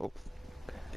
Oh.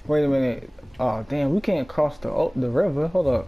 Wait a minute. Oh damn, we can't cross the oh, the river. Hold up.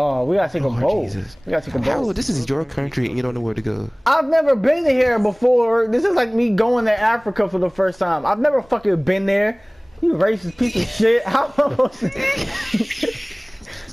Oh, we gotta take a oh, boat. Jesus. We gotta take a How? boat. This is your country and you don't know where to go. I've never been here before. This is like me going to Africa for the first time. I've never fucking been there. You racist piece of shit. How am I supposed to,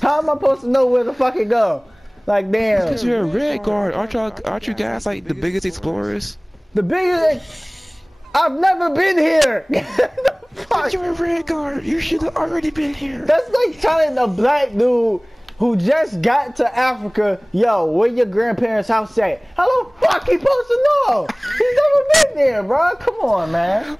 How am I supposed to know where to fucking go? Like damn. Because you're a Redguard. Aren't y'all, aren't you guys like the biggest explorers? The biggest. I've never been here. Fuck? You're a Redguard. You should have already been here. That's like telling a black dude who just got to Africa, yo, where your grandparents' house at? How the fuck he supposed to know? He's never been there, bro. Come on, man.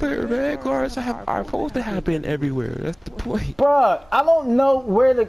But Redguards have, are supposed to have been everywhere. That's the point. Bro, I don't know where to.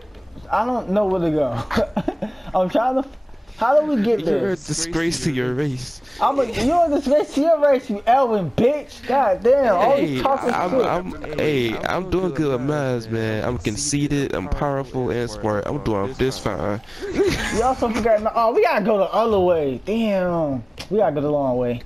I don't know where to go. I'm trying to. How do we get You're a disgrace to your race. I'm a, you're a disgrace to your race, you Elvin bitch. God damn, all Hey, these talking I'm, shit. I'm, hey, I'm doing good with maths, man. I'm conceited, I'm powerful, and smart. I'm doing this fine. You also forgot. Oh, we gotta go the other way. Damn, we gotta go the long way.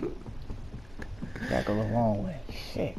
We gotta go the long way. Shit.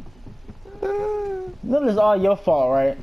This is all your fault, right?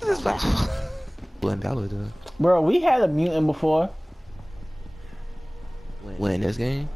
Blend out of the Bro, we had a mutant before. win this game.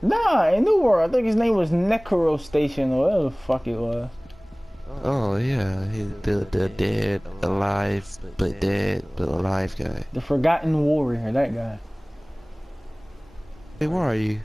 Nah, in New World, I think his name was Nekros Station or whatever the fuck it was. Oh yeah, he, the the dead, alive, but dead, but alive guy. The Forgotten Warrior, that guy. Hey, where are you?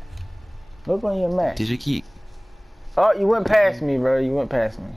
Look on your map. Did you keep? Oh, you went past mm-hmm. me, bro. You went past me.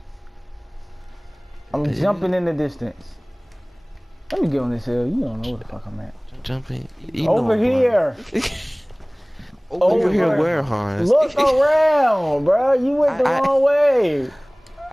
I'm jumping in the distance. Let me get on this hill. You don't know where the fuck I'm at. Jumping. You know Over I'm here. Over here, where, Hans? Look around, bro. You went the I- I- wrong way.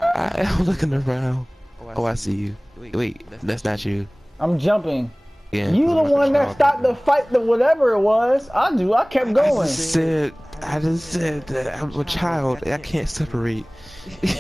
I am looking around. Oh, I oh, see you. Wait, wait that's not you. I'm jumping. Yeah. You the one that stopped the fight, the whatever it was. I do. I kept going. I going, just said, I just said that I'm a child. I can't separate.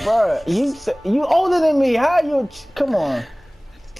bro. You you older than me. How you? Come on.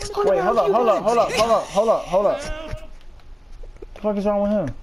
It's only Wait, been a hold up, hold up, hold up, hold up, hold up, hold up. What The fuck is wrong with him?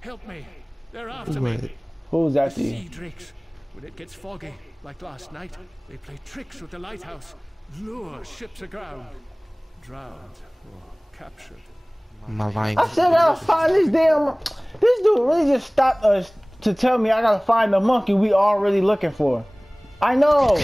Help me. They're after What? me. Who's after Sea drakes. When it gets foggy, like last night, they play tricks with the lighthouse, lure ships aground. Drowned or captured. My line. I still gotta find this damn. This dude really just stopped us to tell me I gotta find the monkey we already looking for. I know.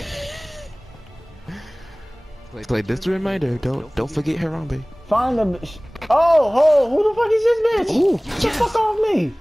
Like this reminder. Don't don't forget Harambe. Find the. bitch. Oh, oh, who the fuck is this bitch? Ooh, Get the fuck off me.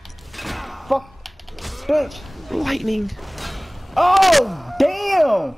Fuck, bitch. Lightning. Oh, damn.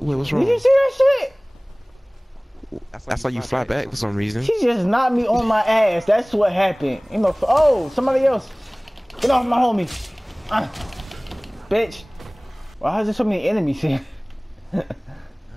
Wait, what's wrong? Did you see that shit? I saw you fly back for some reason. She just knocked me on my ass. That's what happened. You know. Oh, somebody else. Get off my homie. Ah, bitch. Why is there so many enemies here?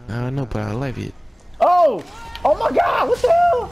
I don't know, but I like it. Oh! Oh my god, what the hell?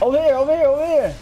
Over here, over here, over here.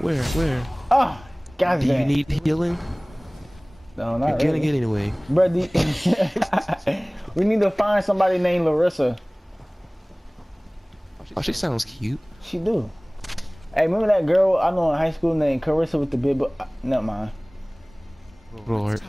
Where? Where? Ah, god Do you need healing? No, not You're not gonna really. get anyway. The- we need to find somebody named Larissa. Oh, she sounds cute. She do. Hey, remember that girl I know in high school named Carissa with the big bu- uh, Never mind. Lord.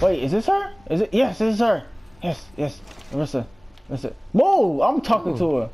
Wait, is this her? Is it? Yes, this is her. Yes, yes. Larissa. Larissa. Move! I'm talking to her.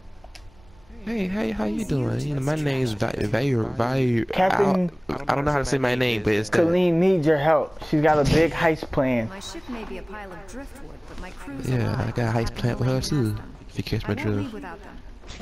Hey, hey, how you doing? You know, my name's Value. Value. Value. Captain- I, I don't know how to say my name, but it's that. Kaleen needs your help. She's got a big heist plan. My ship may be a pile of driftwood, but my crew's Yeah, alive I got a heist and plan for her too. If you catch I my won't drift.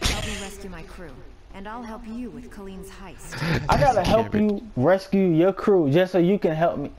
Help me rescue my crew, and I'll help you with Kaleen's heist. I gotta help you rescue your crew just so you can help me.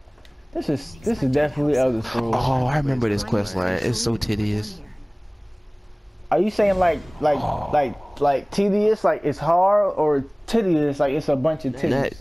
This is this is definitely Elder Scrolls. Oh, I remember this quest line. It's so tedious. Are you saying like like oh. like like tedious, like it's hard, or tedious, like it's a bunch of Not, titties?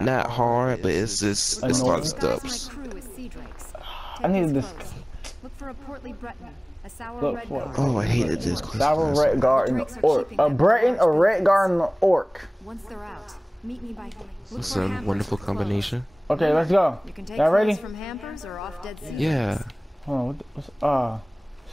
not hard, but it's just it's a lot of Annoying. Guys, my steps. crew is sea drakes. I Take needed this this. close. Look for a portly Breton, a sour Look red for- guard. Oh, I hated this quest Sour red garden orc, a Breton, a red garden orc. Once they're out, meet me by. Look It's a wonderful combination. Okay, let's go. You can take Y'all ready? from hampers or off dead sea. Yeah, Hold on, what the, what's uh,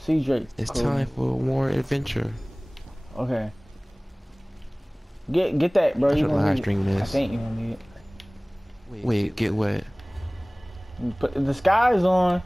Sea Drake. it's Cool. time for more adventure. Okay. Get get that, bro. I You should gonna live need it. I think you gonna need it. Wait, get what? Put the disguise on.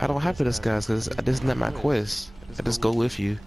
I don't have to disguise because this is not my quest. I just go with you.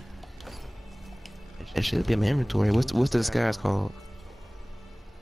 It should be in my inventory. What's what's the disguise called?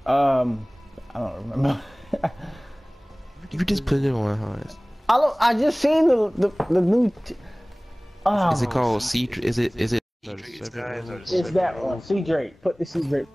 Um, I don't remember. You just put it on, Hans. I don't. I just seen the the, the new. T oh, Is it called Sea? Is it is it? It's that one. Sea Drake. Put the Sea Drake.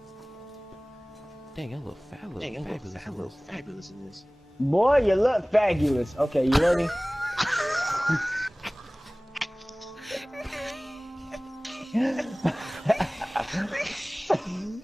Dang, I look fabulous. Dang, I look fabulous. fabulous, fabulous in this. Boy, you look fabulous. Okay, you ready?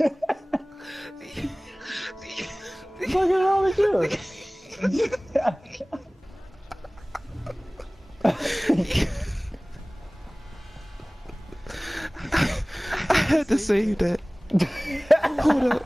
I had to save that. Hold up.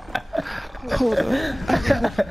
Hold up.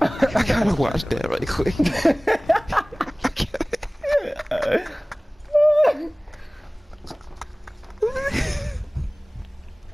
I gotta, watch that right quick.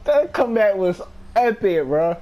That comeback was epic, bro.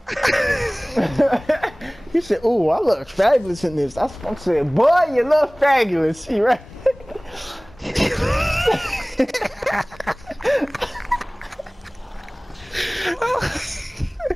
he said, "Ooh, I look fabulous in this." I said, "Boy, you look fabulous." He right.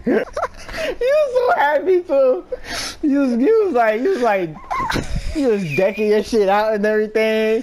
you was so happy too. You was, you was like, you was like, you was decking your shit out and everything.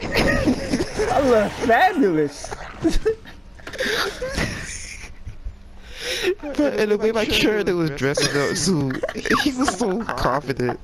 I look fabulous. And the way my character was dressing up too, he was so confident.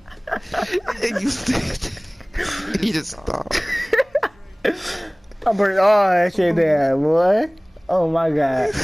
And you said, he just stopped. I burned all oh, that shit down, boy. Oh my god.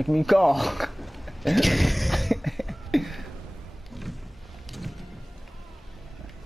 Make me call.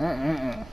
Mm-mm-mm.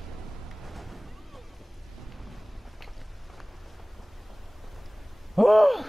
Oh.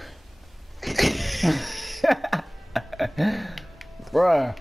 Bruh,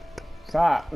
stop.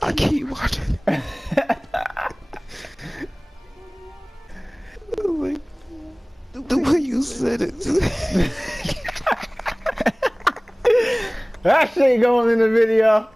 I keep watching. You said it. That shit going in the video.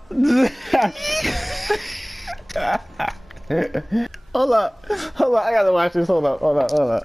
hold up. Hold up. I gotta watch this. Hold up. Hold up. Hold up.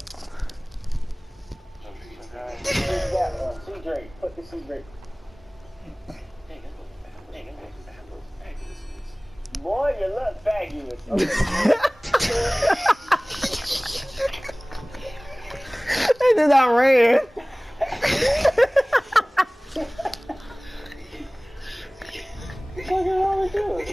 Put the secret. Boy, you look fabulous.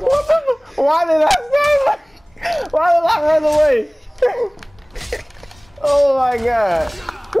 what the Why did I say? Why did I run away? oh my god.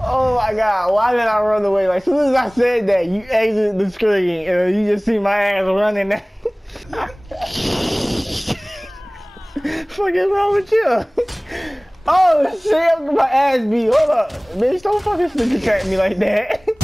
oh my god, why did I run away? Like, as soon as I said that, you exited the screen and you just see my ass running fucking wrong with you? Oh shit, my ass beat. Hold up. Bitch, don't fucking sneak attack me like that.